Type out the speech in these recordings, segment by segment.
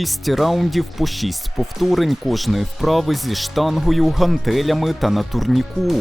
6 раундів по 6 повторень кожної вправи зі штангою, гантелями та на турніку.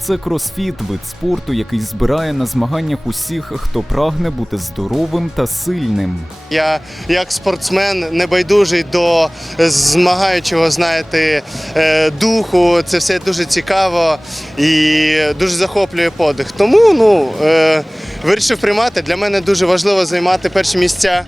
Це кросфіт, вид спорту, який збирає на змаганнях усіх, хто прагне бути здоровим та сильним. Я як спортсмен небайдужий до змагаючого, знаєте, е, духу. Це все дуже цікаво і дуже захоплює подих. Тому ну, е, вирішив приймати. Для мене дуже важливо займати перші місця.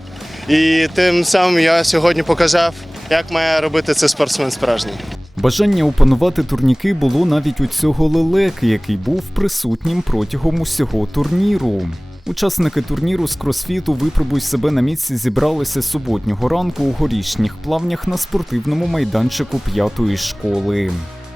І тим самим я сьогодні показав, як має робити це спортсмен справжній. Бажання опанувати турніки було навіть у цього лелеки, який був присутнім протягом усього турніру. Учасники турніру з кросфіту Випробуй себе на місці зібралися суботнього ранку у горішніх плавнях на спортивному майданчику п'ятої школи.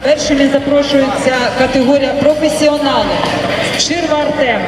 Першими запрошується категорія професіонали. Ширва Артем,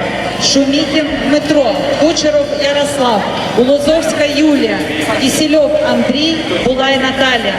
Шумітін Дмитро, Кучеров Ярослав, Улозовська Юлія, Кісільов Андрій, Булай Наталія.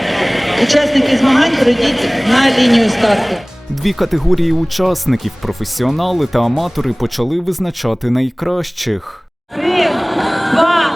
Учасники змагань пройдіть на лінію старту. Дві категорії учасників професіонали та аматори почали визначати найкращих. Три, два,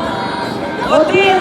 один,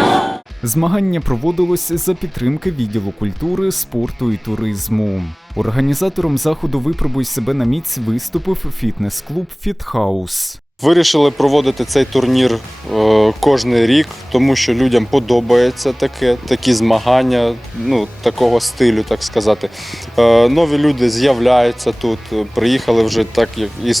Змагання проводилось за підтримки відділу культури, спорту і туризму. Організатором заходу Випробуй себе на міць виступив фітнес-клуб Фітхаус. Вирішили проводити цей турнір е, кожний рік, тому що людям подобається таке, такі змагання, ну такого стилю, так сказати. Е, нові люди з'являються тут. Приїхали вже так як із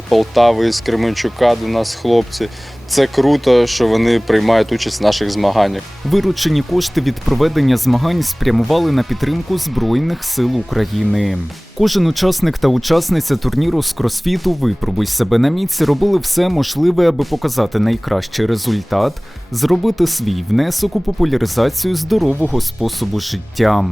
Полтави, із Кременчука до нас хлопці. Це круто, що вони приймають участь в наших змаганнях. Виручені кошти від проведення змагань спрямували на підтримку Збройних сил України. Кожен учасник та учасниця турніру з кросфіту Випробуй себе на міці робили все можливе, аби показати найкращий результат, зробити свій внесок у популяризацію здорового способу життя.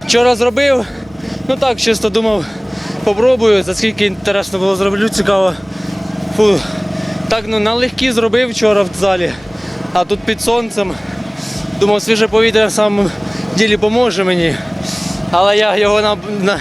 Вчора зробив, ну так, чисто думав, попробую, за скільки інтересно було зроблю, цікаво. Фу. Так, ну налегкі зробив вчора в залі, а тут під сонцем. Думав, свіже повітря в самому ділі поможе мені. Але я його на, на,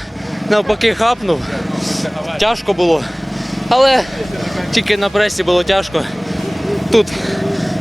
навпаки хапнув. Тяжко було. Але тільки на пресі було тяжко. Тут,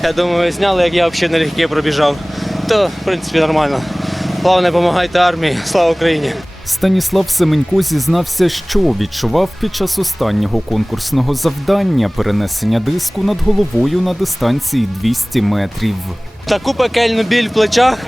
я думаю, зняли, як я взагалі налегке пробіжав. То, в принципі, нормально. Головне, допомагайте армії. Слава Україні! Станіслав Семенько зізнався, що відчував під час останнього конкурсного завдання перенесення диску над головою на дистанції 200 метрів. Таку пекельну біль в плечах,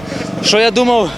що я думав,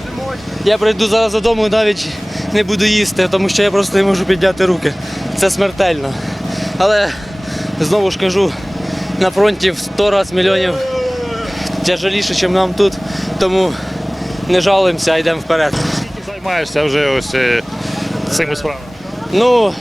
я прийду зараз додому і навіть не буду їсти, тому що я просто не можу підняти руки. Це смертельно. Але знову ж кажу, на фронті в 100 разів мільйонів тяжеліше, ніж нам тут, тому не жалуємося, а йдемо вперед. Займаєшся вже ось е, цими справами. Ну,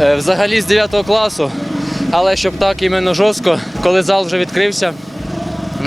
е, взагалі з 9 класу, але щоб так іменно жорстко, коли зал вже відкрився,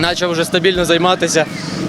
почав вже стабільно займатися,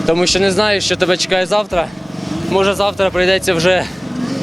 тому що не знаю, що тебе чекає завтра. Може завтра прийдеться вже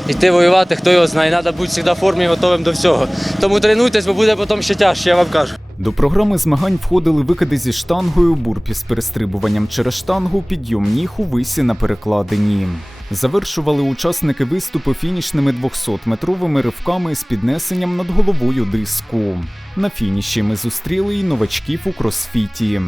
йти воювати, хто його знає. Треба бути завжди в формі і готовим до всього. Тому тренуйтесь, бо буде потім ще тяжче, я вам кажу. До програми змагань входили викиди зі штангою, бурпі з перестрибуванням через штангу, підйом ніг у висі на перекладині. Завершували учасники виступу фінішними 200-метровими ривками з піднесенням над головою диску. На фініші ми зустріли й новачків у кросфіті.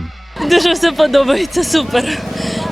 Дуже все подобається, супер.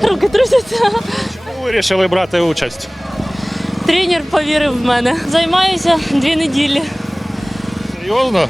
Руки трусяться. Чому ви вирішили брати участь? Тренер повірив в мене. Займаюся дві неділі. Серйозно?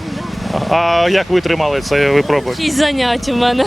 А як ви тримали це випробування? Шість занять у мене.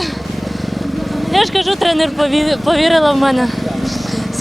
Я ж кажу, тренер повірила в мене.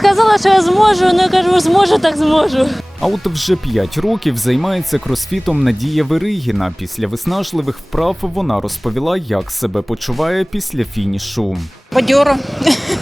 Сказала, що я зможу, ну я кажу, зможу, так зможу. А от вже 5 років займається кросфітом Надія Веригіна. Після виснажливих вправ вона розповіла, як себе почуває після фінішу. Бадьоро.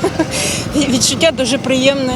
Відчуття дуже приємне.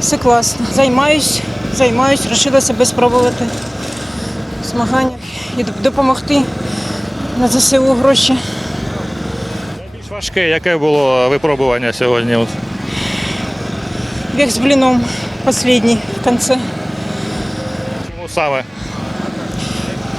Все класно. Займаюсь, займаюсь, вирішила себе спробувати в змаганнях і допомогти на ЗСУ гроші. Більш важке, яке було випробування сьогодні? От. Біг з бліном останній в кінці. Чому саме?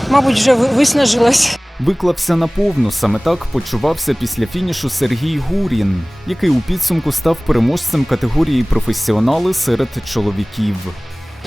Мабуть, вже виснажилась. Виклався наповну, саме так почувався після фінішу Сергій Гурін, який у підсумку став переможцем категорії професіонали серед чоловіків.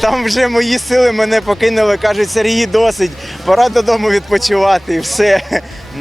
Там вже мої сили мене покинули, кажуть, Сергій, досить, пора додому відпочивати і все.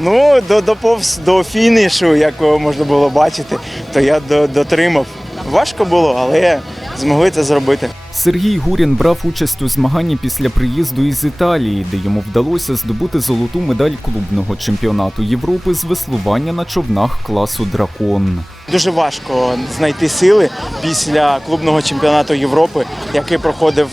Ну, до- доповз до фінішу, як можна було бачити, то я до- дотримав. Важко було, але змогли це зробити. Сергій Гурін брав участь у змаганні після приїзду із Італії, де йому вдалося здобути золоту медаль клубного чемпіонату Європи з веслування на човнах класу Дракон. Дуже важко знайти сили після клубного чемпіонату Європи, який проходив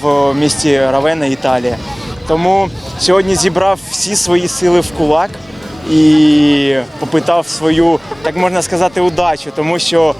в місті Равена, Італія. Тому сьогодні зібрав всі свої сили в кулак і попитав свою, так можна сказати, удачу, тому що.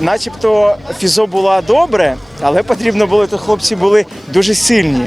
Начебто фізо була добре, але потрібно було, то хлопці були дуже сильні.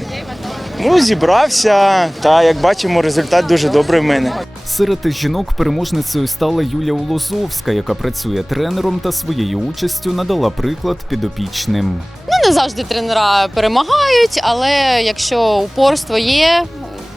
Ну, зібрався, та як бачимо, результат дуже добрий в мене. Серед жінок переможницею стала Юлія Улозовська, яка працює тренером та своєю участю надала приклад підопічним. Ну, не завжди тренера перемагають, але якщо упорство є.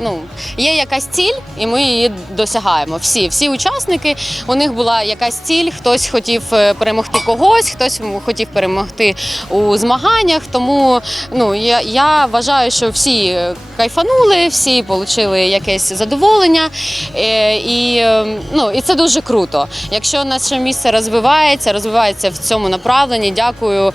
Ну, є якась ціль, і ми її досягаємо. Всі, всі учасники, у них була якась ціль, хтось хотів е, перемогти когось, хтось хотів перемогти у змаганнях. Тому ну, я, я вважаю, що всі кайфанули, всі отримали якесь задоволення. Е, і, е, ну, і це дуже круто. Якщо наше місце розвивається, розвивається в цьому направленні. Дякую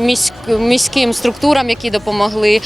міськ, міським структурам, які допомогли.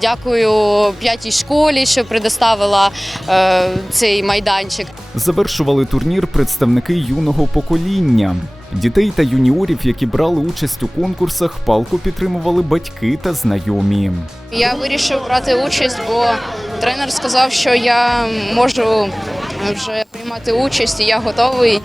Дякую п'ятій школі, що предоставила е, цей майданчик. Завершували турнір представники юного покоління. Дітей та юніорів, які брали участь у конкурсах, палко підтримували батьки та знайомі. Я вирішив брати участь, бо тренер сказав, що я можу вже приймати участь, і я готовий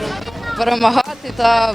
перемагати та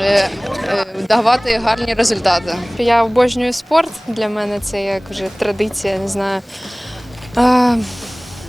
е, е, давати гарні результати. Я обожнюю спорт. Для мене це як вже традиція, не знаю.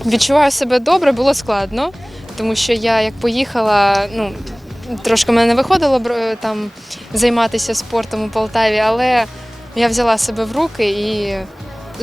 Відчуваю себе добре, було складно, тому що я як поїхала, ну, трошки мене не виходило бр- там займатися спортом у Полтаві, але я взяла себе в руки і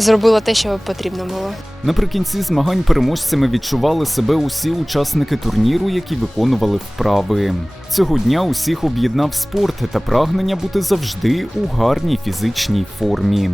зробила те, що потрібно було. Наприкінці змагань переможцями відчували себе усі учасники турніру, які виконували вправи. Цього дня усіх об'єднав спорт та прагнення бути завжди у гарній фізичній формі.